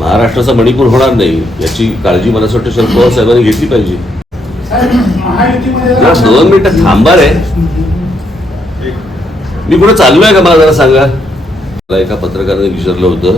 महाराष्ट्राचा मणिपूर होणार नाही याची काळजी मला असं वाटतं शरद पवार साहेबांनी घेतली पाहिजे. दोन मिनिटं थांबा रे मी कुठे चाललोय का मला जरा सांगा? मला एका पत्रकाराने विचारलं होतं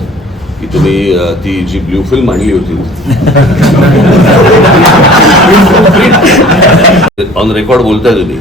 की तुम्ही ती जी ब्ल्यू फिल्म आणली होती. ऑन रेकॉर्ड बोलताय तुम्ही.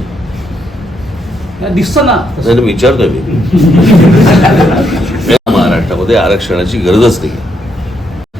दिसतं ना. विचारतोय मी. महाराष्ट्रामध्ये आरक्षणाची गरजच नाही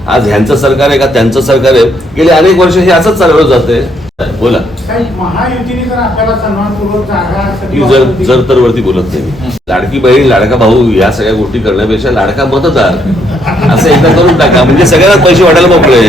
आज ह्यांचं सरकार आहे का त्यांचं सरकार आहे? गेले अनेक वर्ष हे असंच चालवलं जाते बोला. जर जर तर वरती बोलत नाही. लाडकी बहीण लाडका भाऊ या सगळ्या गोष्टी करण्यापेक्षा लाडका मतदार. असं एकदा करून टाका. म्हणजे सगळ्यांनाच पैसे वाटायला मोकळे.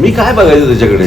मी काय बघायचं त्याच्याकडे?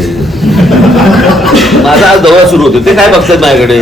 माझा आज दौरा सुरू होतो ते काय बघतात माझ्याकडे?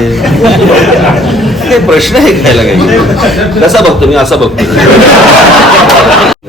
ते प्रश्न आहे खायला काही. कसा बघतो मी? असा बघतो.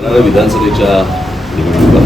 विधानसभेच्या निवडणुका.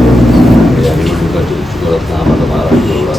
या निवडणुकाच्या दृष्टिकोनातून आम्हाला महाराष्ट्र एवढा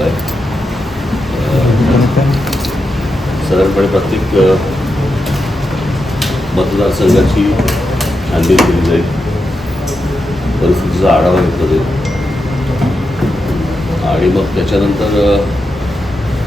आहे साधारणपणे प्रत्येक मतदारसंघाची छानबीन केली जाईल. परिस्थितीचा आढावा घेतला जाईल. आणि मग त्याच्यानंतर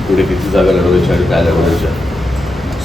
पुढे किती जागा लढवायच्या आणि काय लढवायच्या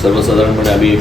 सर्वसाधारणपणे आम्ही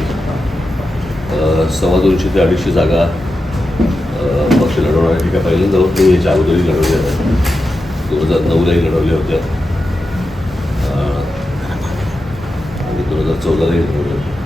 सव्वा दोनशे ते अडीचशे जागा पक्ष लढवणार आहे. ठीक आहे पहिल्यांदा होत नाही याच्या अगोदरही लढवल्या होत्या दोन हजार नऊलाही लढवल्या होत्या आणि दोन हजार चौदालाही लढवल्या होत्या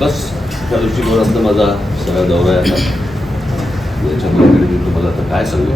बस त्या दृष्टिकोनातनं माझा सगळा दौरा आहे आता. याच्या मी तुम्हाला आता काय सांगू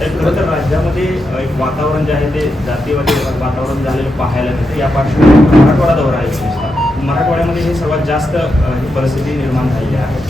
तर राज्यामध्ये एक वातावरण जे आहे ते जातीवादी वातावरण झालेलं पाहायला मिळतं. या पार्श्वभूमीवर मराठवाडा दौरा आहे विशेषतः. मराठवाड्यामध्ये हे सर्वात जास्त ही परिस्थिती निर्माण झालेली आहे.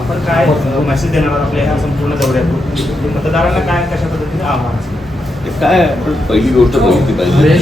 आपण काय मेसेज देणार आहात आपल्या ह्या संपूर्ण दौऱ्यातून? मतदारांना काय कशा पद्धतीने आव्हान असेल? हे काय आपण पहिली गोष्ट बघितली पाहिजे.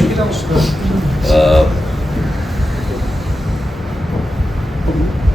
अं,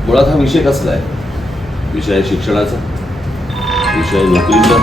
मुळात हा विषय कसला आहे? विषय शिक्षणाचा विषय नोकरीचा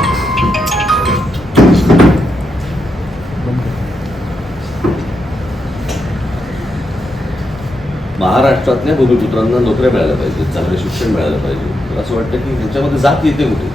महाराष्ट्रातल्या भूमिपुत्रांना नोकऱ्या मिळाल्या पाहिजेत चांगलं शिक्षण मिळालं पाहिजे. असं वाटतं की ह्याच्यामध्ये जात येते कुठे?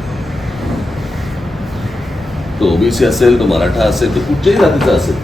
तो ओबीसी असेल तो मराठा असेल तो कुठच्याही जातीचा असेल.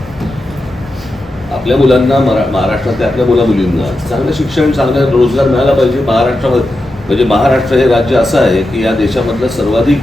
आपल्या मुलांना मरा महाराष्ट्रातल्या आपल्या मुला मुलींना चांगलं शिक्षण चांगला रोजगार मिळाला पाहिजे महाराष्ट्रामध्ये. म्हणजे महाराष्ट्र हे राज्य असं आहे की या देशामधलं सर्वाधिक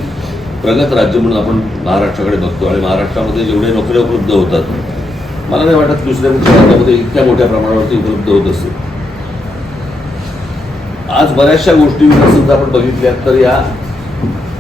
प्रगत राज्य म्हणून आपण महाराष्ट्राकडे बघतो आणि महाराष्ट्रामध्ये जेवढे नोकऱ्या उपलब्ध होतात मला नाही वाटत दुसऱ्या कुठल्या राज्यामध्ये इतक्या मोठ्या प्रमाणावरती उपलब्ध होत असते आज बऱ्याचशा गोष्टी जर समजा आपण बघितल्या तर या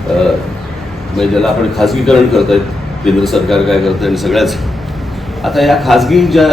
म्हणजे ज्याला आपण खाजगीकरण करतायत केंद्र सरकार काय करतंय आणि सगळ्याच. आता या खाजगी ज्या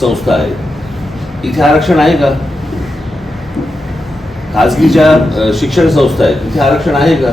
संस्था आहेत इथे आरक्षण आहे का? खाजगी ज्या शिक्षण संस्था आहेत तिथे आरक्षण आहे का?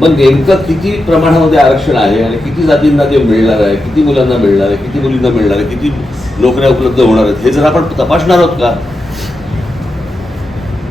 मग नेमकं किती प्रमाणामध्ये आरक्षण आहे आणि किती जातींना ते मिळणार आहे? किती मुलांना मिळणार आहे? किती मुलींना मिळणार आहे? किती नोकऱ्या उपलब्ध होणार आहेत? हे जर आपण तपासणार आहोत का?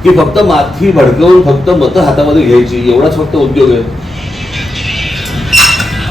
की फक्त माथी भडकवून फक्त मतं हातामध्ये घ्यायची एवढाच फक्त उद्योग आहे?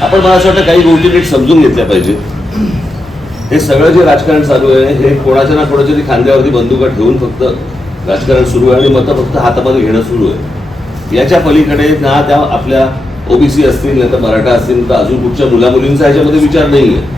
आपण मला असं वाटतं काही गोष्टी नीट समजून घेतल्या पाहिजेत. हे सगळं जे राजकारण चालू आहे हे कोणाच्या ना कोणाच्या खांद्यावरती बंदुका ठेवून फक्त राजकारण सुरू आहे आणि मतं फक्त हातामध्ये घेणं सुरू आहे. याच्या पलीकडे ना त्या आपल्या ओबीसी असतील नाही तर मराठा असतील तर अजून कुठच्या मुला मुलींचा ह्याच्यामध्ये विचार नाही आहे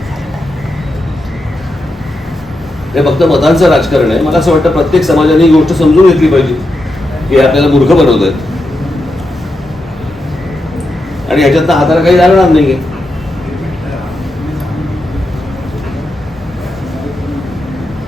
हे फक्त मतांचं राजकारण आहे. मला असं वाटतं प्रत्येक समाजाने ही गोष्ट समजून घेतली पाहिजे की आपल्याला मूर्ख बनवत आहेत आणि ह्याच्यातनं हाताला काही लागणार नाहीये.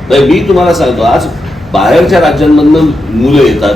नाही, मी तुम्हाला सांगतो आज बाहेरच्या राज्यांमधनं मुलं येतात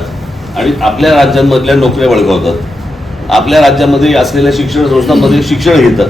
आणि आपल्या राज्यांमधल्या नोकऱ्या बळकावतात आपल्या राज्यामध्ये असलेल्या शिक्षण संस्थांमध्ये शिक्षण घेतात.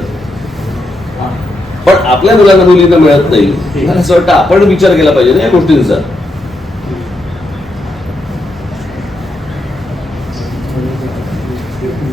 पण आपल्या मुलांना मुलींना मिळत नाही. मला असं वाटतं आपण विचार केला पाहिजे ना या गोष्टींचा.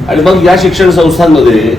आणि मग या शिक्षण संस्थांमध्ये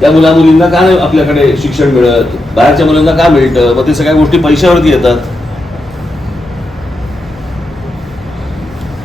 त्या मुला मुलींना का नाही आपल्याकडे शिक्षण मिळत? बाहेरच्या मुलांना का मिळतं? मग ते सगळ्या गोष्टी पैशावरती येतात.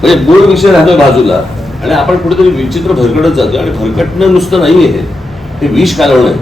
म्हणजे मूळ विषय राहतोय बाजूला. आणि आपण कुठेतरी विचित्र भरकटत जातो आणि भरकटणं नुसतं नाहीये आहे ते विष कालवणं आहे.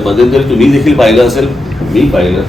मध्यंतरी तुम्ही देखील पाहिलं असेल मी पाहिलं.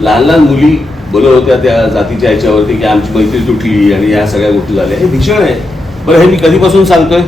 लहान लहान मुली बोलत होत्या त्या जातीच्या याच्यावरती की आमची मैत्री तुटली आणि या सगळ्या गोष्टी झाल्या. हे भीषण आहे. बरं हे मी कधीपासून सांगतोय?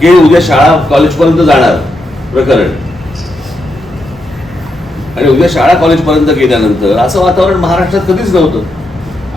की उद्या शाळा कॉलेजपर्यंत जाणार प्रकरण. आणि उद्या शाळा कॉलेजपर्यंत गेल्यानंतर असं वातावरण महाराष्ट्रात कधीच नव्हतं.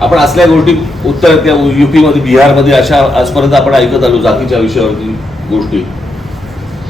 आपण असल्या गोष्टी उत्तर त्या युपीमध्ये बिहारमध्ये अशा आजपर्यंत आपण ऐकत आलो जातीच्या विषयावरती गोष्टी.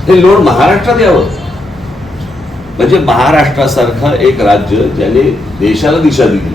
हे लोड महाराष्ट्रात यावं. म्हणजे महाराष्ट्रासारखं एक राज्य ज्याने देशाला दिशा दिली.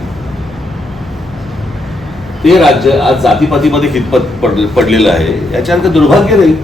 ते राज्य आज जातीपातीमध्ये कितपत पड पडलेलं आहे. याच्यानंतर दुर्भाग्य नाही.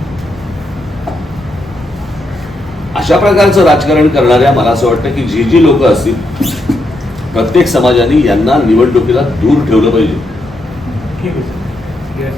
अशा प्रकारचं राजकारण करणाऱ्या मला असं वाटतं की जी जी लोक असतील प्रत्येक समाजाने यांना निवडणुकीला दूर ठेवलं पाहिजे. ठीक आहे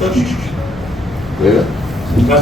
सर कळलं?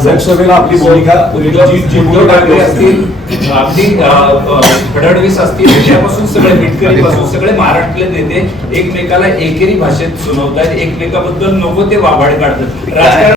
लोकसभेला आपली भूमिका जी- जी उद्धव ठाकरे असतील आपली अ, अ, फडणवीस असतील त्यापासून सगळे मिटकरी पासून सगळे महाराष्ट्रातले नेते एकमेकाला एकेरी भाषेत सुनावतात एकमेकाबद्दल नको ते वाभाड काढतात. राजकारण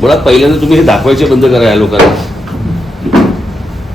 मुळात पहिल्यांदा तुम्ही हे दाखवायचे बंद करा या लोकांना.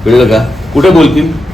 कळलं का? कुठे बोलतील?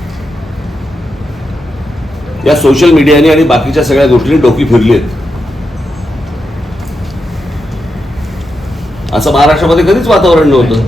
या सोशल मीडियाने आणि बाकीच्या सगळ्या गोष्टींनी डोकी फिरली आहेत असं महाराष्ट्रामध्ये कधीच वातावरण नव्हतं.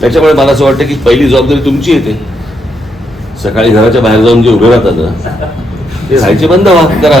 त्याच्यामुळे मला असं वाटतं की पहिली जबाबदारी तुमची येते. सकाळी घराच्या बाहेर जाऊन जे उभे राहतात ते राहायचे बंद व्हा करा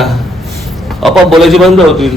आपोआप बोलायचे बंद होतील.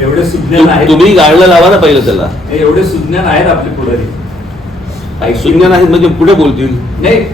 एवढे सुज्ञान आहेत. तुम्ही गाळलं लावा ना पहिलं त्याला. एवढे सुज्ञान आहेत आपले पुढारी शून्य नाही म्हणजे पुढे बोलतील. नाही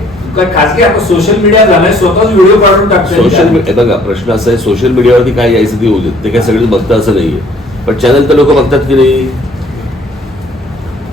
खासगी सोशल मीडिया झालाय स्वतःच व्हिडिओ काढून सोशल टाकतात मीडिया बघा प्रश्न असा आहे सोशल मीडियावरती काय यायचं ते होऊ देत ते काय सगळेच बघतात असं नाहीये. पण चॅनल तर लोक बघतात की नाही?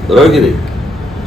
बरोबर की नाही?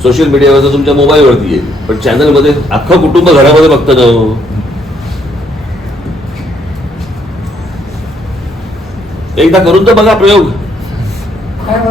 सोशल मीडियावर तुमच्या मोबाईलवरती येईल. पण चॅनलमध्ये अख्खं कुटुंब घरामध्ये बघतं ना एकदा करून तर बघा प्रयोग.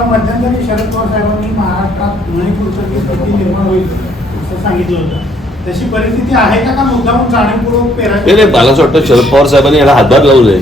मध्यंतरी शरद पवार साहेबांनी महाराष्ट्रात मणिपूरचं जी स्थिती निर्माण होईल असं सांगितलं होतं. तशी परिस्थिती आहे का? का मुद्दामून जाणीवपूर्वक नाही पेरायचं नाही मला असं वाटतं शरद पवार साहेबांनी याला हातभार लावू नये.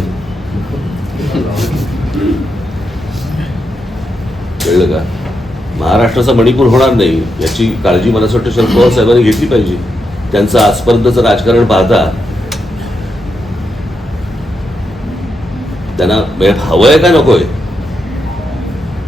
कळलं का? महाराष्ट्राचा मणिपूर होणार नाही याची काळजी मला असं वाटतं शरद पवार साहेबांनी घेतली पाहिजे. त्यांचं आजपर्यंतचं राजकारण पाहता त्यांना म्हणजे हवंय का नकोय?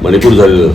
मणिपूर झालेलं.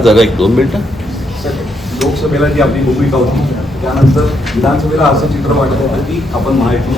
जरा एक दोन मिनिटं. लोकसभेला जी आपली भूमिका होती त्यानंतर विधानसभेला असं चित्र वाटत होतं की आपण माहिती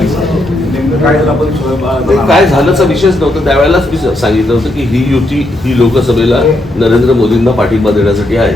नेमकं काय झालं आपण काय विषयच नव्हता. त्यावेळेलाच मी सांगितलं होतं की ही युती ही लोकसभेला नरेंद्र मोदींना पाठिंबा देण्यासाठी आहे.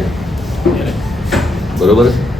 बरोबर? आहे?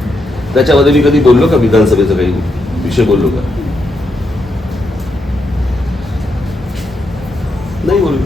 त्याच्यामध्ये मी कधी बोललो का विधानसभेचा काही विषय बोललो का? नाही बोललो.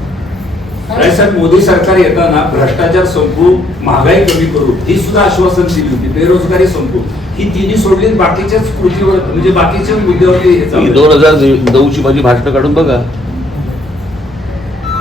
साहेब मोदी सरकार येताना भ्रष्टाचार संपू महागाई कमी करू ही सुद्धा आश्वासन दिली होती. बेरोजगारी संपू ही तिन्ही सोडली बाकीच्याच कृतीवर म्हणजे बाकीच्या मुद्द्यावरती दोन हजार नऊची माझी भाषणं काढून बघा.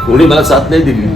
कोणी मला साथ नाही दिली.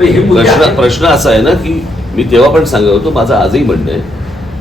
हे प्रश्न. प्रश्न असा आहे ना की मी तेव्हा पण सांगत होतो माझं आजही म्हणणं आहे.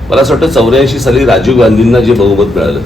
मला असं वाटतं चौऱ्याऐंशी साली राजीव गांधींना जे बहुमत मिळालं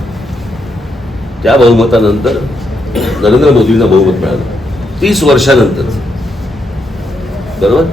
त्या बहुमतानंतर नरेंद्र मोदींना बहुमत मिळालं. तीस वर्षानंतर. बरोबर?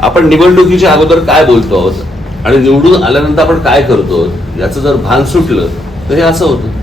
आपण निवडणुकीच्या अगोदर काय बोलतो आहोत आणि निवडून आल्यानंतर आपण काय करतो याचं जर भान सुटलं तर हे असं होतं.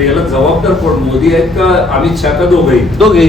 याला जबाबदार कोण? मोदी आहेत का अमित शहा का दोघंही? दोघे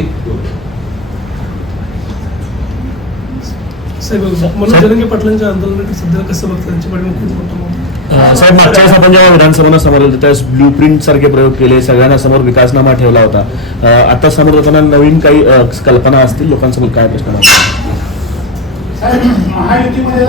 साहेब मागच्या वेळेस आपण जेव्हा विधानसभेला समोर होतो त्यावेळेस ब्ल्यू प्रिंट सारखे प्रयोग केले सगळ्यांना समोर विकासनामा ठेवला होता. आता समोर जाताना नवीन काही कल्पना असतील? लोकांसमोर काय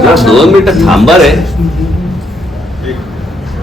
प्रश्न दोन मिनिटं थांबा रे.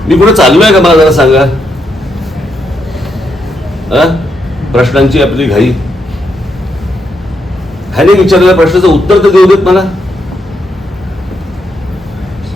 मी कुठे चाललोय का मला जरा सांगा? अ? प्रश्नांची आपली घाई. ह्याने विचारलेल्या प्रश्नाचं उत्तर तर देऊ देत मला.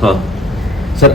हा. सर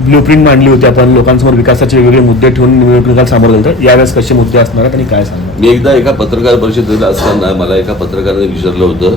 ब्ल्यू प्रिंट मांडली होती आपण लोकांसमोर विकासाचे वेगवेगळे मुद्दे ठेवून निवडणुकाला सामोरं गेलं तर यावेळेस कसे मुद्दे असणार आहेत आणि काय सांगणार? मी एकदा एका पत्रकार परिषदेला असताना मला एका पत्रकाराने विचारलं होतं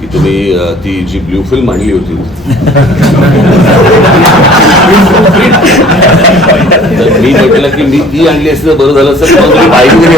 की तुम्ही ती जी ब्ल्यू फिल्म आणली होती तर मी म्हटलं की मी ती आणली असती तर बरं झालं असतं मग मी पाहिली तरी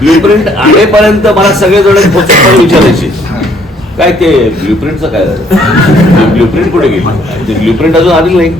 ब्ल्यूप्रिंट आणेपर्यंत मला सगळेजण खोचकपणे विचारायचे. काय ते ब्ल्यूप्रिंटचं काय? झालं ब्ल्यूप्रिंट कुठे गेली? ते ब्ल्यूप्रिंट अजून आली नाही.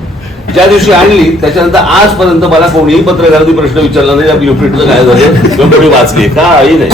ज्या दिवशी आणली त्याच्यानंतर आजपर्यंत मला कोणीही पत्रकारांनी प्रश्न विचारला नाही त्या ब्ल्यूप्रिंटचं काय झालं? किंवा कोणी वाचली का आई नाही.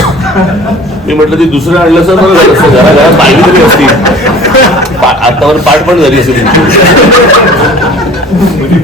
मी म्हटलं ती दुसरं आणलं असं बरं झालं. असतं घरा घरात पाहिली तरी असती. पा- आतावर पाठ पण झाली असेल. म्हणजे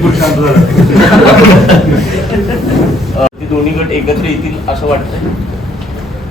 दोन्ही गट एकत्र येतील असं वाटतंय?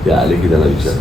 ते आले की त्यांना विचार.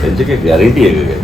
त्यांची काही गॅरंटी आहे का काय?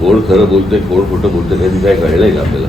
कोण खरं बोलतंय कोण खोटं बोलतंय काही काय कळलंय का आपल्याला?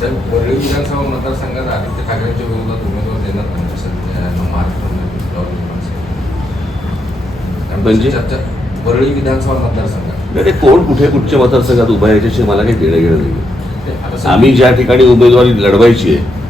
साहेब वरळी विधानसभा मतदारसंघात आदित्य ठाकरेंच्या विरोधात उमेदवार देणार नाही सध्या गांधी. म्हणजे? वरळी विधानसभा मतदारसंघात. नाही ते कोण कुठे कुठच्या मतदारसंघात उभा याच्याशी मला काही देणं घेणं नाही आम्ही ज्या ठिकाणी उमेदवारी लढवायची आहे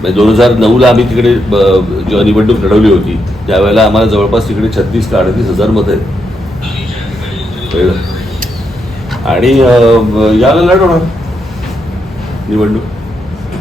म्हणजे दोन हजार नऊला आम्ही तिकडे ब- जेव्हा निवडणूक लढवली होती त्यावेळेला आम्हाला जवळपास तिकडे छत्तीस का अडतीस हजार मत आहेत? आणि याला लढवणार निवडणूक.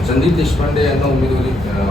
संदीप देशपांडे यांना उमेदवारी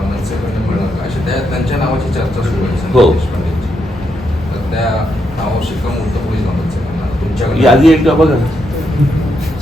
मनसेकडनं मिळणार? अशी त्या त्यांच्या नावाची चर्चा सुरू आहे हो. देशपांडेची. तर त्या नावावर शिक्कामोर्तब होईल का मनसेकडनं? तुमच्याकडे यादी एकदा बघा.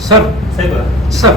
सर साहेब सर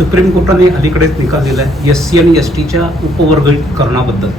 सुप्रीम कोर्टाने अलीकडेच निकाल दिला आहे एस सी आणि एस टीच्या उपवर्गीकरणाबद्दल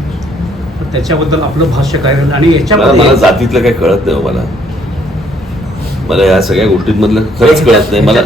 त्याच्याबद्दल आपलं भाष्य काय राहील आणि मला याच्यामध्ये जातीतलं काही कळत नाही हो मला. मला या सगळ्या गोष्टींमधलं खरंच कळत नाही. मला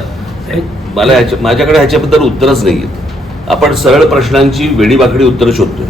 मला ह्याच्या माझ्याकडे ह्याच्याबद्दल उत्तरच नाही आहेत आपण सरळ प्रश्नांची वेडीबाकडी उत्तरं शोधतोय.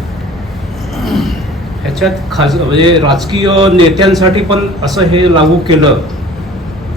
ह्याच्यात खास म्हणजे राजकीय नेत्यांसाठी पण असं हे लागू केलं.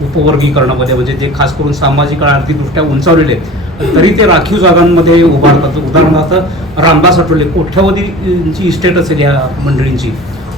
उपवर्गीकरणामध्ये म्हणजे जे खास करून सामाजिक आणि आर्थिकदृष्ट्या उंचावलेले आहेत. तरी ते राखीव जागांमध्ये उभारतात. उदाहरणार्थ रामदास आठवले कोट्यावधीची इस्टेट असेल या मंडळींची?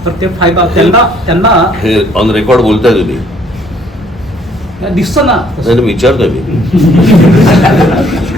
तर ते फायदा त्यांना त्यांना हे ऑन रेकॉर्ड बोलताय तुम्ही. दिसतं ना. नाही नाही, विचारतोय मी.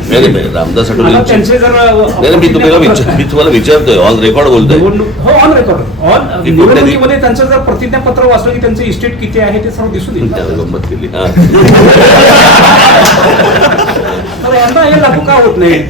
नाही नाही, रामदास आठवले त्यांचे जर नाही नाही, मी तुम्हाला विचार मी तुम्हाला विचारतोय ऑन रेकॉर्ड बोलतोय. निवडणूक हो ऑन रेकॉर्ड ऑन की निवडणुकीमध्ये त्यांचं जर प्रतिज्ञापत्र वाचलं की त्यांचं इस्टेट किती आहे ते सर्व दिसून येईल गंमत केली हा. तर यांना हे लागू का होत नाही?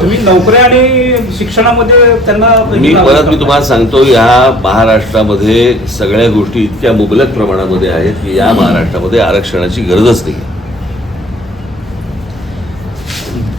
तुम्ही नोकऱ्या आणि शिक्षणामध्ये त्यांना मी परत मी. तुम्हाला सांगतो या महाराष्ट्रामध्ये सगळ्या गोष्टी इतक्या मुबलक प्रमाणामध्ये आहेत की या महाराष्ट्रामध्ये आरक्षणाची गरजच नाही.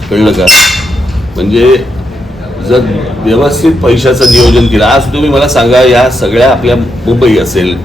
कळलं का? म्हणजे जर व्यवस्थित पैशाचं नियोजन केलं आज तुम्ही मला सांगा या सगळ्या आपल्या मुंबई असेल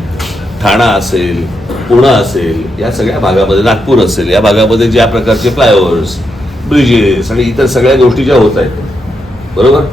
ठाणा असेल पुणे असेल या सगळ्या भागामध्ये नागपूर असेल या भागामध्ये ज्या प्रकारचे फ्लायओव्हर्स ब्रिजेस आणि इतर सगळ्या गोष्टी ज्या होत आहेत बरोबर?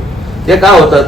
त्या का होतात?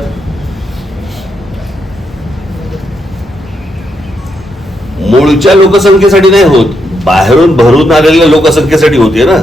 मूळच्या लोकसंख्येसाठी नाही होत. बाहेरून भरून आलेल्या लोकसंख्येसाठी होते ना.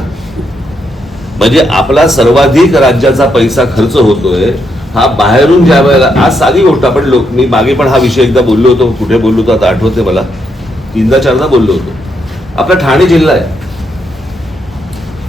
म्हणजे आपला सर्वाधिक राज्याचा पैसा खर्च होतोय हा बाहेरून ज्या वेळेला आज साधी गोष्ट आपण लोक मी मागे पण हा विषय एकदा बोललो होतो कुठे बोललो होतो आता आठवते मला. तीनदा चारदा बोललो होतो. आपला ठाणे जिल्हा आहे.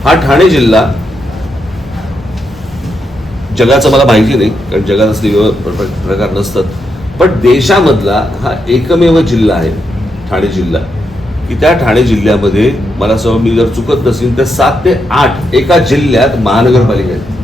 हा ठाणे जिल्हा जगाचं मला माहिती नाही कारण जगात असले प्रकार नसतात. पण देशामधला हा एकमेव जिल्हा आहे ठाणे जिल्हा. की त्या ठाणे जिल्ह्यामध्ये मला असं मी जर चुकत नसेल तर सात ते आठ एका जिल्ह्यात महानगरपालिका आहेत.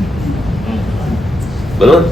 बरोबर?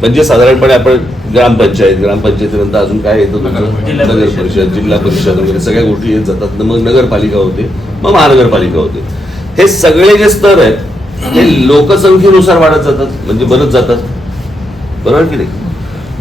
म्हणजे साधारणपणे आपण ग्रामपंचायत ग्रामपंचायतीनंतर अजून काय येतं तुमचं? नगर परिषद. परिषद जिल्हा परिषद वगैरे सगळ्या गोष्टी येत जातात. मग नगरपालिका होते मग महानगरपालिका होते. हे सगळे जे स्तर आहेत हे लोकसंख्येनुसार वाढत जातात म्हणजे बनत जातात. बरोबर की नाही?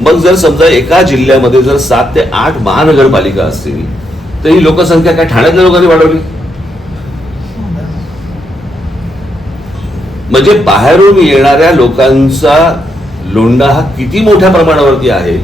मग जर समजा एका जिल्ह्यामध्ये जर सात ते आठ महानगरपालिका असतील तर ही लोकसंख्या काय ठाण्यातल्या लोकांनी वाढवली? म्हणजे बाहेरून येणाऱ्या लोकांचा लोंढा हा किती मोठ्या प्रमाणावरती आहे?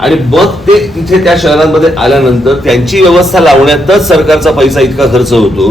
आणि मग ते तिथे त्या शहरांमध्ये आल्यानंतर त्यांची व्यवस्था लावण्यातच सरकारचा पैसा इतका खर्च होतो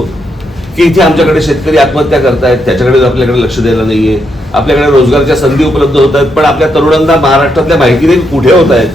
की इथे आमच्याकडे शेतकरी आत्महत्या करतायत त्याच्याकडे आपल्याकडे लक्ष द्यायला नाहीये. आपल्याकडे रोजगारच्या संधी उपलब्ध होत आहेत पण आपल्या तरुणांना महाराष्ट्रातल्या माहिती नाही कुठे होत आहेत?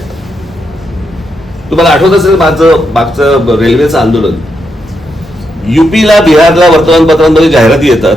तुम्हाला आठवत असेल माझं मागचं रेल्वेचं आंदोलन? युपीला बिहारला वर्तमानपत्रांमध्ये जाहिराती येतात.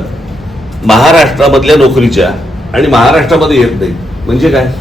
महाराष्ट्रामधल्या नोकरीच्या आणि महाराष्ट्रामध्ये येत नाही. म्हणजे काय?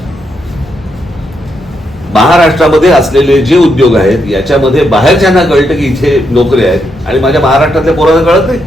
महाराष्ट्रामध्ये असलेले जे उद्योग आहेत याच्यामध्ये बाहेरच्यांना कळतं की इथे नोकरी आहेत आणि माझ्या महाराष्ट्रातल्या पोरांना कळत नाही.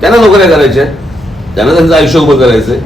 त्यांना नोकऱ्या करायच्या त्यांना त्यांचं आयुष्य उभं करायचंय.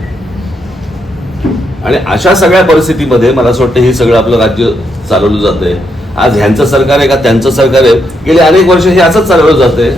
आणि अशा सगळ्या परिस्थितीमध्ये मला असं वाटतं हे सगळं आपलं राज्य चालवलं जातंय. आज ह्यांचं सरकार आहे का त्यांचं सरकार आहे? गेले अनेक वर्ष हे असंच चालवलं जातंय.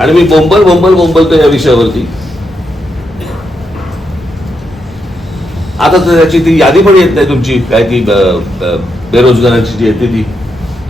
आणि मी बोंबल बोंबल बोंबलतो या विषयावरती. आता तर त्याची ती यादी पण येत नाही तुमची काय ती बेरोजगारांची जी येते ती.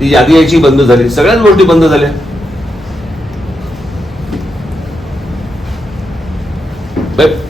ती यादी यायची बंद झाली. सगळ्याच गोष्टी बंद झाल्या.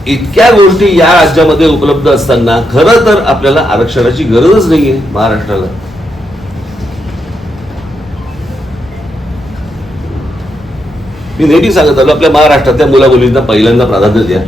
इतक्या गोष्टी या राज्यामध्ये उपलब्ध असताना खरं तर आपल्याला आरक्षणाची गरजच नाहीये महाराष्ट्राला. मी नेहमी सांगत आलो आपल्या महाराष्ट्रातल्या मुला मुलींना पहिल्यांदा प्राधान्य द्या.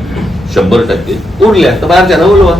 शंभर टक्के. उरल्या तर बाहेरच्या बोलवा.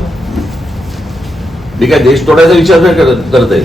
मी काय देश तोडायचा विचार नाही करत आहे.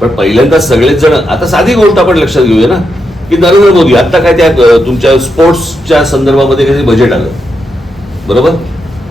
पण पहिल्यांदा सगळेच जण आता साधी गोष्ट आपण लक्षात घेऊया ना की नरेंद्र मोदी आता काय त्या तुमच्या स्पोर्ट्सच्या संदर्भामध्ये काही बजेट आलं. बरोबर?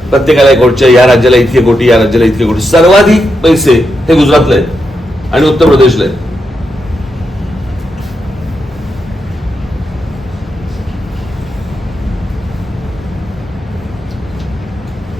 प्रत्येकाला एक कोटीच्या या राज्याला इतके कोटी या राज्याला इतके कोटी. सर्वाधिक पैसे हे गुजरातला आहेत आणि उत्तर प्रदेशला आहेत.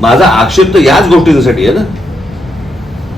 माझा आक्षेप तर याच गोष्टींसाठी आहे ना.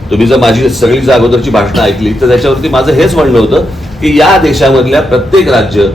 तुम्ही जर माझी सगळी अगोदरची भाषणं ऐकली तर त्याच्यावरती माझं हेच म्हणणं होतं की या देशामधल्या प्रत्येक राज्य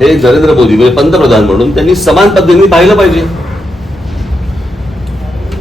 हे नरेंद्र मोदी म्हणजे पंतप्रधान म्हणून त्यांनी समान पद्धतीने पाहिलं पाहिजे.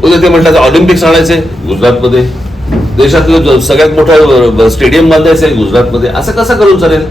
उद्या ते म्हटलं ऑलिम्पिक्स आणायचे गुजरातमध्ये. देशातलं सगळ्यात मोठा स्टेडियम बांधायचं आहे गुजरातमध्ये. असं कसं करून चालेल?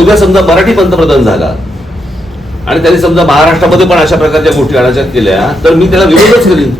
उद्या समजा मराठी पंतप्रधान झाला. आणि त्यांनी समजा महाराष्ट्रामध्ये पण अशा प्रकारच्या गोष्टी आणायच्या केल्या तर मी त्याला विरोधच करीन.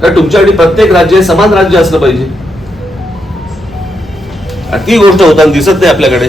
कारण तुमच्यासाठी प्रत्येक राज्य समान राज्य असलं पाहिजे. ती गोष्ट होताना दिसत नाही आपल्याकडे.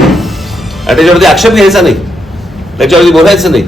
आणि त्याच्यावरती आक्षेप घ्यायचा नाही. त्याच्यावरती बोलायचं नाही.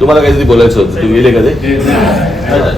तुम्हाला काहीतरी बोलायचं होतं. तुम्ही गेले कधी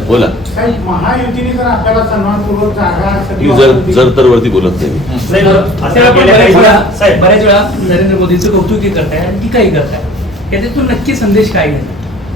बोला. काही महायुतीने जर आपल्याला सन्मानपूर्वक जागा जर जर तर वरती बोलत नाही असं बऱ्याच वेळा दिवसात- साहेब, बऱ्याच वेळा नरेंद्र मोदींचं कौतुकही करताय आणि टीकाही करताय. त्याच्यातून नक्की संदेश काय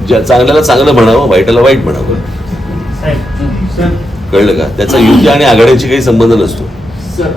ज्या चांगल्याला चांगलं म्हणावं वाईटाला वाईट म्हणावं. साहेब कळलं का? त्याचा युती आणि आघाड्यांशी काही संबंध नसतो. सर.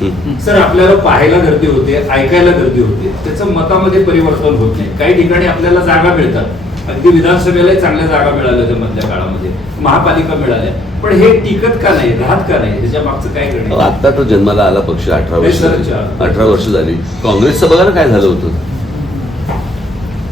हं. सर आपल्याला पाहायला गर्दी होते ऐकायला गर्दी होते. त्याचं मतामध्ये परिवर्तन होत नाही. काही ठिकाणी आपल्याला जागा मिळतात. अगदी विधानसभेलाही चांगल्या जागा मिळाल्या होत्या मधल्या काळामध्ये. महापालिका मिळाल्या. पण हे टिकत का नाही राहत का नाही त्याच्या मागचं काय गणित आता तर जन्माला आला पक्ष अठरा वर्ष अठरा वर्ष झाली. काँग्रेसचं बघा ना काय झालं होतं?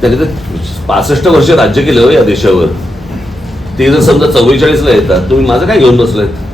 त्याने तर पासष्ट वर्ष राज्य केलं हो या देशावर. ते जर समजा चव्वेचाळीसला येतात तुम्ही माझं काय घेऊन बसलायत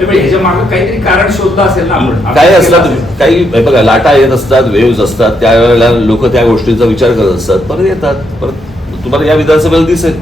काहीतरी कारण शोधलं असेल ना आपण. काय असलं. काही बघा लाटा येत असतात वेव्स असतात त्यावेळेला लोक त्या गोष्टींचा विचार करत असतात. परत येतात परत तुम्हाला या विधानसभेला दिसेल.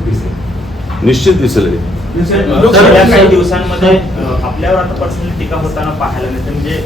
निश्चित दिसेल हे. सर, या काही दिवसांमध्ये आपल्यावर आता पर्सनली टीका होताना पाहायला मिळते. म्हणजे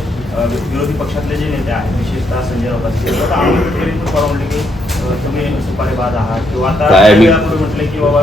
विरोधी पक्षातले जे नेते आहेत विशेषतः संजय राऊत असतील तर आम्ही तरी पण परवा म्हटले की तुम्ही सुपारीबाज आहात किंवा आता म्हटले की बाबा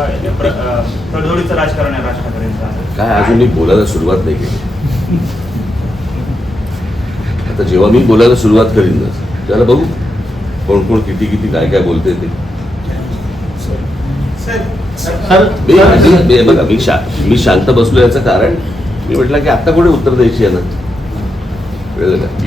तडजोडीचं राजकारण आहे राज ठाकरेंचं काय अजून मी बोलायला सुरुवात नाही केली. आता जेव्हा मी बोलायला सुरुवात करीन ना त्याला बघू कोण कोण किती किती काय काय बोलते ते. मी- बघा मी शा मी शांत बसलो याचं कारण मी म्हटलं की आता कुठे उत्तर द्यायची आहे ना?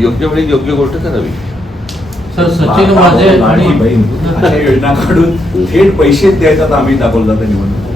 योग्य वेळी योग्य गोष्ट करावी सर सचिन वाजे आणि अशा योजना काढून थेट पैसे द्यायचा आम्ही दाखवलं जातं निवडणूक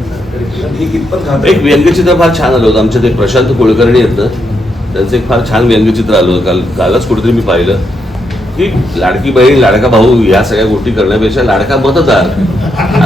हे एक व्यंगचित्र फार छान आलं होतं. आमच्या ते प्रशांत कुलकर्णी आहेत ना त्यांचं एक फार छान व्यंगचित्र आलं होतं. काल कालच कुठेतरी मी पाहिलं. की लाडकी बहीण लाडका भाऊ या सगळ्या गोष्टी करण्यापेक्षा लाडका मतदार.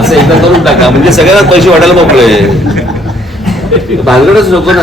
असं एकदा करून टाका. म्हणजे सगळ्यांना पैसे वाटायला मोकळे. भानगडच नको ना.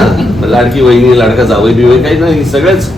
लाडकी बहिणी लाडका जावई बिवई काही नाही सगळेच.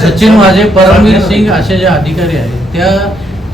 सचिन वाजे परमवीर सिंग असे जे अधिकारी आहेत त्या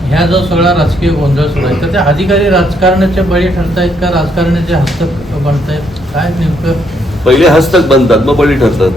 ह्या जो सगळा राजकीय गोंधळ सुरू आहे तर त्या अधिकारी राजकारणाचे बळी ठरतायत का राजकारणाचे हस्तक बनतायत? काय नेमकं? पहिले हस्तक बनतात मग बळी ठरतात.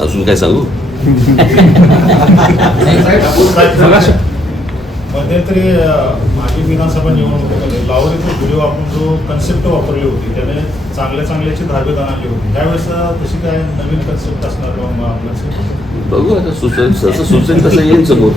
अजून काय सांगू मध्यंतरी मागील विधानसभा निवडणुकीमध्ये लाहोर येथे व्हिडिओ आपण जो कन्सेप्ट वापरली होती त्याने चांगल्या चांगल्याची धाबे आणली होती. त्यावेळेस तशी काय नवीन कन्सेप्ट असणार बघू आता सुचेल जसं सुचेल तसं येईल समोर.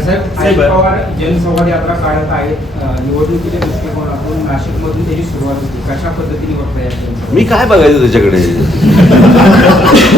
साहेब पवार जनसंवाद यात्रा काढत आहेत. निवडणुकीच्या दृष्टिकोनातून नाशिकमधून त्याची सुरुवात होती कशा पद्धतीने बघताय? मी काय बघायचं त्याच्याकडे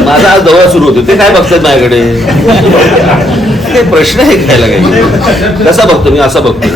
माझा आज दौरा सुरू होतो ते काय बघतात माझ्याकडे ते प्रश्न आहे घ्यायला काही कसा बघतो मी असा बघतो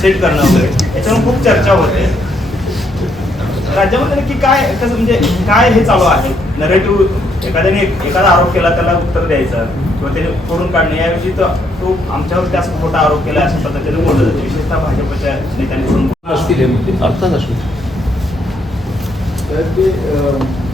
सेट करणं वगैरे याच्यावर खूप चर्चा होते राज्यामध्ये नक्की काय कसं म्हणजे काय हे चालू आहे? नरेटिव्ह एखाद्याने एखादा आरोप केला त्याला उत्तर द्यायचं. किंवा त्याने करून काढणे. याऐवजी तो तो आमच्यावर त्याचा मोठा आरोप केला अशा पद्धतीने बोललं जातं. विशेषतः भाजपच्या नेत्यांनी असतील हे अर्थात असू तर ते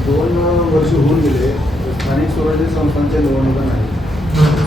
दोन वर्ष होऊन गेले. स्थानिक स्वराज्य संस्थांच्या निवडणुका नाही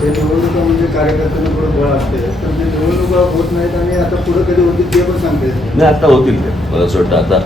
ते निवडणुका म्हणजे कार्यकर्त्यांना पुढे बळ असते. तर ते निवडणुका होत नाहीत आणि आता पुढे कधी होतील ते पण सांगता. नाही आता होतील ते. मला असं वाटतं आता.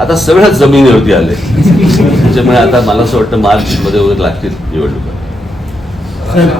आता सगळ्याच जमिनीवरती आले. त्याच्यामुळे आता मला असं वाटतं मार्च मध्ये वगैरे लागतील निवडणुका.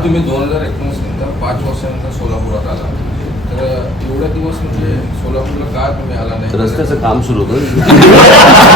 तुम्ही दोन हजार एकोणीस नंतर पाच वर्षानंतर सोलापुरात आला. तर एवढे दिवस म्हणजे सोलापूरला का तुम्ही आला नाही? रस्त्याचं काम सुरू होतं.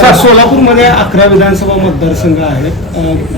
काय सोलापूरमध्ये अकरा विधानसभा मतदारसंघ आहेत.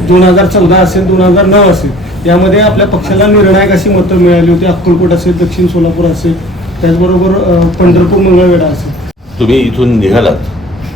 दोन हजार चौदा असेल दोन हजार नऊ असेल यामध्ये आपल्या पक्षाला निर्णायक अशी मतं मिळाली होती. अक्कलकोट असेल दक्षिण सोलापूर असेल त्याचबरोबर पंढरपूर मंगळवेढा असेल. तुम्ही इथून निघालात.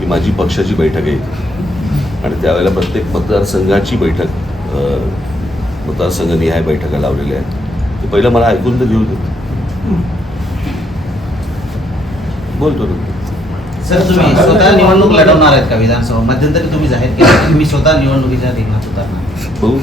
की माझी पक्षाची बैठक आहे. आणि त्यावेळेला प्रत्येक मतदारसंघाची बैठक मतदारसंघनिहाय बैठका लावलेल्या आहेत. ते पहिलं मला ऐकून तर घेऊ दे. बोलतो ना सर तुम्ही स्वतः निवडणूक लढवणार आहेत का विधानसभा? मध्यंतरी तुम्ही जाहीर केलं की मी स्वतः निवडणुकीच्या रिंगणात उतरणार बघू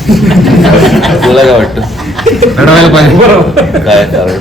तुला काय वाटतं? लढवायला पाहिजे. काय कारण?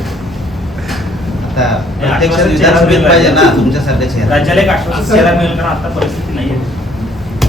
पाहिजे ना तुमच्यासारख्या चेहरा राज्याला एक आश्वासन द्यायला मिळेल कारण आता परिस्थिती नाही आहे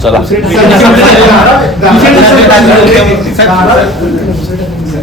चला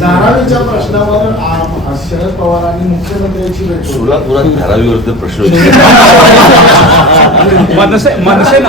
धारावीच्या प्रश्नावर शरद पवारांनी मुख्यमंत्र्यांची भेट. सोलापुरात धारावीवरती प्रश्न विचारले. मनसे मनसे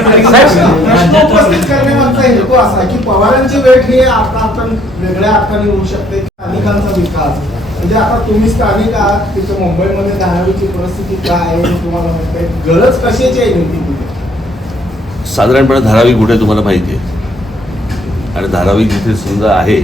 प्रश्न उपस्थित करण्यामागचा हेतू असा की पवारांची भेट ही आता आपण वेगळ्या अर्थाने होऊ शकते स्थानिकांचा विकास. म्हणजे आता तुम्ही स्थानिक आहात तिथं मुंबईमध्ये धारावीची परिस्थिती काय आहे तुम्हाला माहीत आहे. गरज कशाची आहे नेमकी तिथे? साधारणपणे धारावी कुठे तुम्हाला माहिती आहे? आणि धारावी जिथे समजा आहे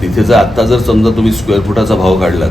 तिथे जर आत्ता जर समजा तुम्ही स्क्वेअर फुटाचा भाव काढलात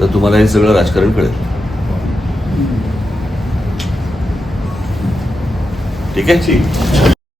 तर तुम्हाला हे सगळं राजकारण कळेल. ठीक आहे?